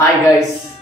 Hi guys,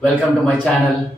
welcome to my channel.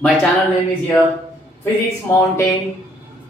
My channel name is here Physics Mountain,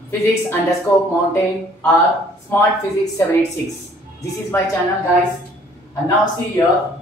Physics underscore Mountain or Smart Physics 786. This is my channel guys. And now see here.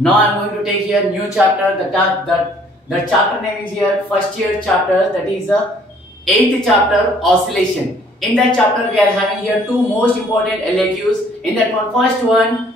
Now I'm going to take here new chapter. That that the chapter name is here first year chapter. That is the eighth chapter oscillation. In that chapter we are having here two most important LAQs. In that one, first one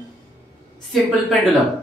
simple pendulum.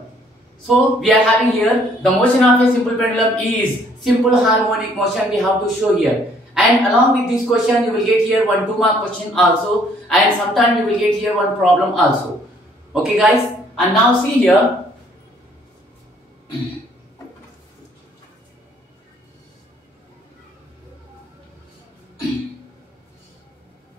So we are having here the motion of a simple pendulum is simple harmonic motion we have to show here. And along with this question you will get here one two mark question also and sometime you will get here one problem also. Okay guys and now see here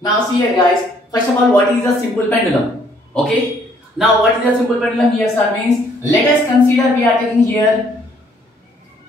now see here guys first of all what is a simple pendulum okay? Now what is the simple pendulum here sir means? Let us consider we are taking here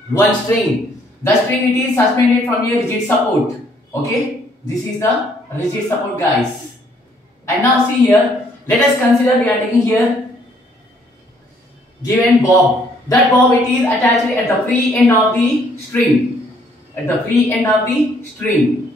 one string. The string it is suspended from a rigid support. Okay? This is the rigid support guys. And now see here. Let us consider we are taking here given bob. That bob it is attached at the free end of the string. At the free end of the string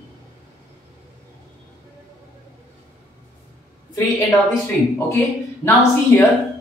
free end of the string okay? Now see here.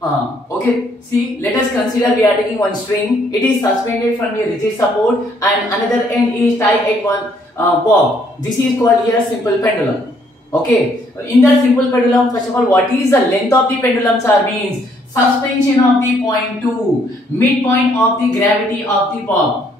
Uh, okay see let us consider we are taking one string. It is suspended from a rigid support and another end is tied at one uh, bob. This is called here simple pendulum okay? In that simple pendulum first of all what is the length of the pendulum sir means? Suspension of the point 2 midpoint of the gravity of the bob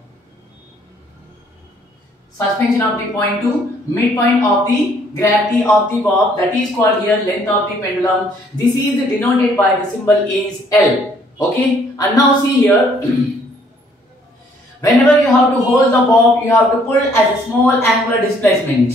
suspension of the point to midpoint of the gravity of the bob that is called here length of the pendulum. This is denoted by the symbol is L okay? And now see here whenever you have to hold the bob you have to pull as a small angular displacement.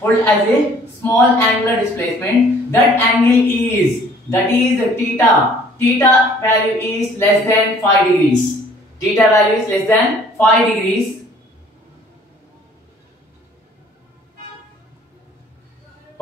Pull as a small angular displacement. That angle is that is theta. Theta value is less than 5 degrees. Theta value is less than 5 degrees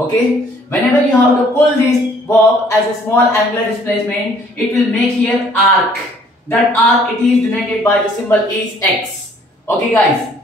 okay? Whenever you have to pull this bob as a small angular displacement it will make here arc. That arc it is denoted by the symbol is x. Okay guys?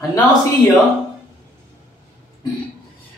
And now see here.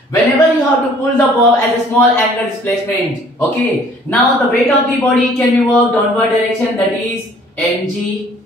Whenever you have to pull the bob as a small angular displacement. Okay? Now the weight of the body can be worked downward direction that is mg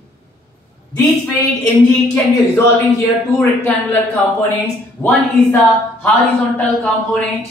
this weight mg can be resolving here two rectangular components. One is the horizontal component.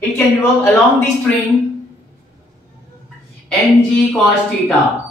It can be worked along the string mg cos theta.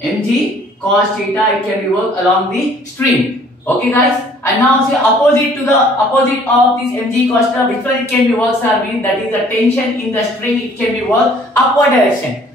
mg cos theta it can be worked along the string. Okay guys and now see opposite to the opposite of this mg cos theta which one it can be worked sir mean that is the tension in the string it can be worked upward direction.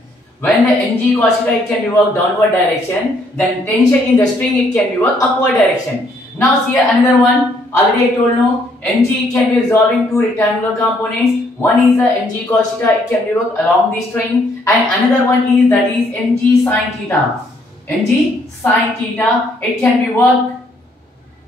When the mg cos theta it can be worked downward direction, then tension in the string it can be worked upward direction. Now see another one. Already I told no. mg can be resolving two rectangular components. One is the mg cos theta it can be worked along the string, and another one is that is mg sin theta. mg sin theta it can be worked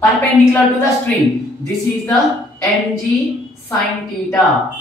perpendicular to the string. This is the mg sin theta.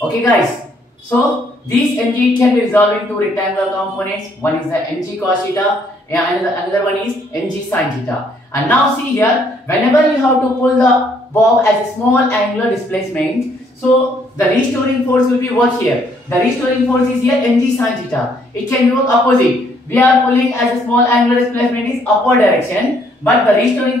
Okay guys. So these mg can be resolved into rectangular components. One is the mg cos theta and another, one is mg sin theta. And now see here, whenever you have to pull the bob as a small angular displacement, so the restoring force will be work here. The restoring force is here mg sin theta. It can work opposite. We are pulling as a small angular displacement is upward direction, but the restoring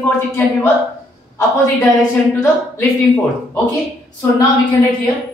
force it can be work opposite direction to the lifting force. Okay, so now we can write here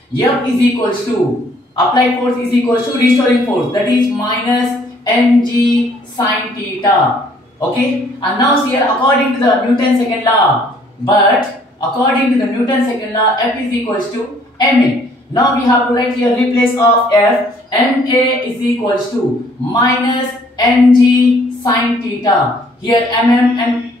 F is equals to applied force is equals to restoring force that is minus mg sine theta. Okay, and now here according to the Newton second law, but according to the Newton second law, F is equals to ma. Now we have to write here replace of F, ma is equals to minus mg sine theta. Here mm and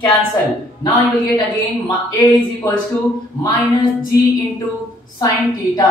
cancel. Now you will get again a is equals to minus g into sine theta.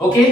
Okay.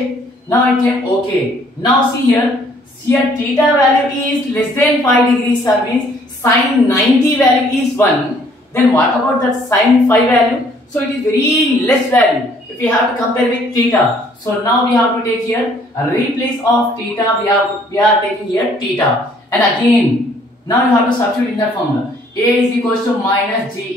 Now it okay. Now see here. see, Here theta value is less than 5 degrees sir means sine 90 value is 1. Then what about that sine 5 value? So it is very less value if we have to compare with theta. So now we have to take here a replace of theta. We have we are taking here theta. And again, now you have to substitute in that formula. A is equals to minus g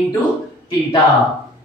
into theta.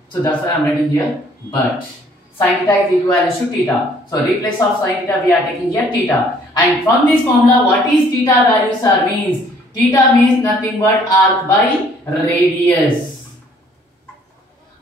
So that's why I'm writing here. But sin theta is equivalent to theta. So replace of sin theta we are taking here theta. And from this formula, what is theta values are means? Theta means nothing but arc by radius.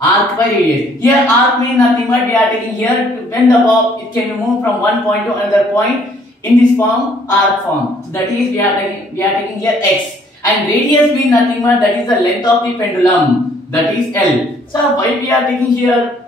Arc by radius. Here arc means nothing but we are taking here when the bob it can move from one point to another point in this form arc form. So that is we are taking we are taking here x. And radius means nothing but that is the length of the pendulum. That is L. So why we are taking here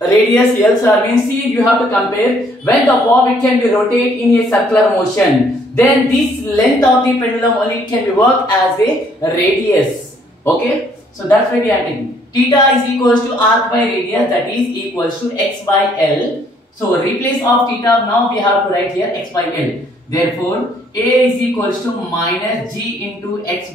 radius L sir means see you have to compare when the bob it can be rotate in a circular motion. Then this length of the pendulum only can be worked as a radius. Okay? So that's why we are taking. Theta is equals to arc by radius that is equals to x by L. So replace of theta now we have to write here x by L. Therefore a is equals to minus g into x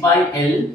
by L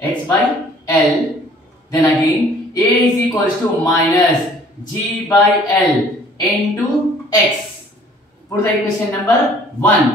x by L. Then again A is equal to minus G by L into X equation number one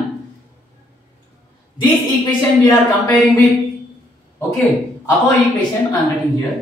this equation we are comparing with okay above equation I am writing here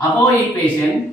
above equation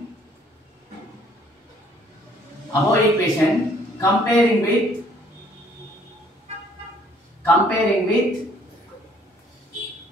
above equation comparing with comparing with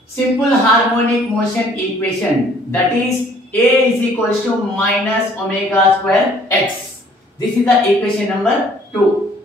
simple harmonic motion equation that is a is equals to minus omega square x. This is the equation number 2.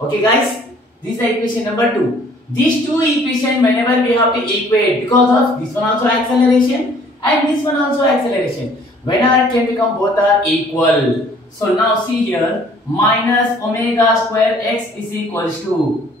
Okay guys, this is the equation number 2. These two equation whenever we have to equate because of this one also acceleration and this one also acceleration. Whenever it can become both are equal. So now see here minus omega square x is equals to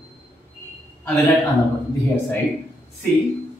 write another the here side. See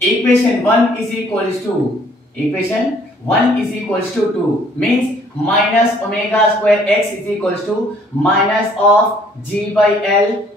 equation 1 is equals to Equation 1 is equals to 2 means minus omega square x is equals to minus of g by L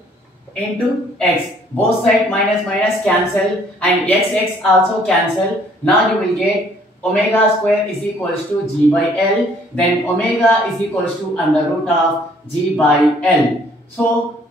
into x. Both side minus minus cancel and x x also cancel. Now you will get omega square is equals to g by L then omega is equals to under root of g by L. So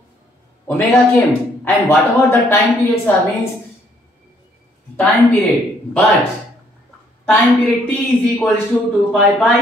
omega came and what about the time periods are means time period but time period t is equals to 2 pi by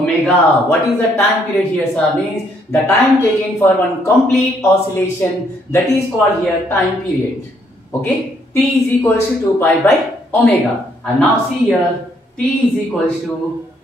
omega. What is the time period here sir? Means the time taken for one complete oscillation that is called here time period. Okay. t is equals to 2 pi by omega. And now see here t is equals to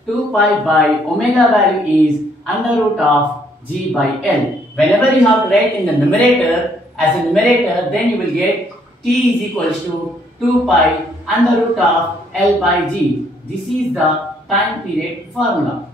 2 pi by omega value is under root of g by l. Whenever you have to write in the numerator as a numerator then you will get t is equals to 2 pi under root of l by g. This is the time period formula.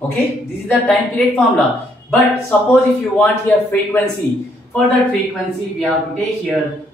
Okay, this is the time period formula. But suppose if you want here frequency, for that frequency we have to take here.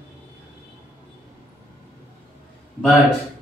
But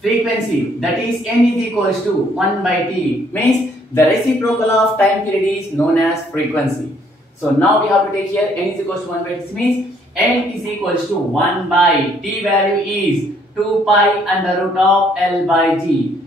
frequency that is n is equals to 1 by t means the reciprocal of time period is known as frequency. So now we have to take here n is equals to 1 by t means n is equals to 1 by t value is 2 pi under root of L by G.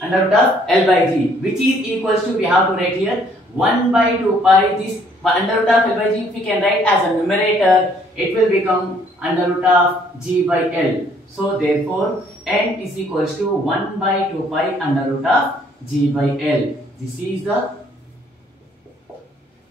Under root of L by G, which is equals to, we have to write here, 1 by 2 pi, this under root of L by G, if we can write as a numerator, it will become under root of G by L. So therefore, N is equals to 1 by 2 pi under root of G by L. This is the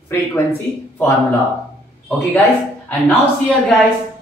frequency formula. Okay guys, and now see here guys,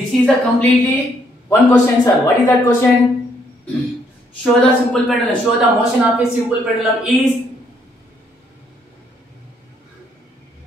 this is a completely one question, sir. What is that question? show the simple pendulum. Show the motion of a simple pendulum is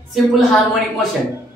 simple harmonic motion.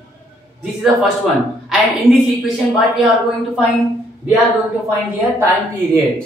This is the first one. And in this equation, what we are going to find? We are going to find here time period.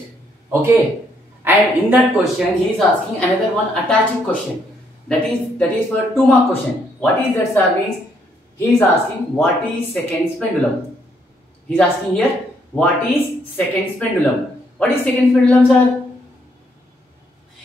Okay. And in that question, he is asking another one attached question. That is that is for two mark question. What is that, sir? Means he is asking what is seconds pendulum. He is asking here, what is second pendulum? What is second pendulum, sir?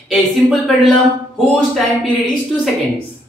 A simple pendulum whose time period is 2 seconds.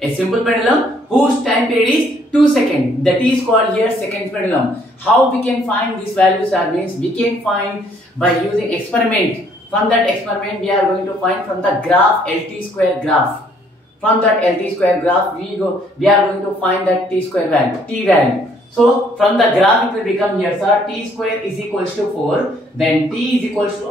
A simple pendulum whose time period is 2 seconds. That is called here second pendulum. How we can find these values are means we can find by using experiment. From that experiment we are going to find from the graph LT square graph. From that LT square graph we go we are going to find that T square value, T value. So from the graph it will become here sir T square is equals to 4 then T is equals to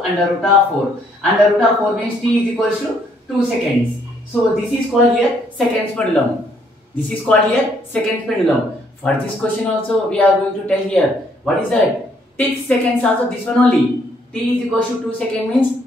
under root of 4. Under root of 4 means T is equals to 2 seconds. So this is called here seconds pendulum. This is called here seconds pendulum. For this question also we are going to tell here. What is that? Tick seconds also this one only. T is equals to 2 second means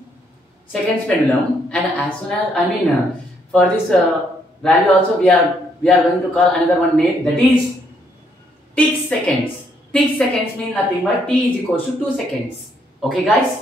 seconds pendulum and as soon as I mean uh, for this uh, value also we are we are going to call another one name that is seconds. Tick seconds mean nothing but T is equals to 2 seconds. Okay guys?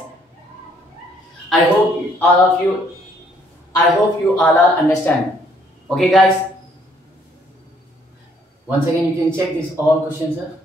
I hope all of you I hope you all are understand. Okay guys? Once again you can check this all questions sir.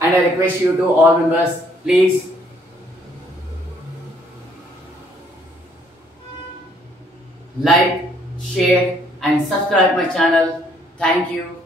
And I request you to all members please like, share and subscribe my channel. Thank you.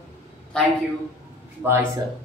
Thank you. Bye sir.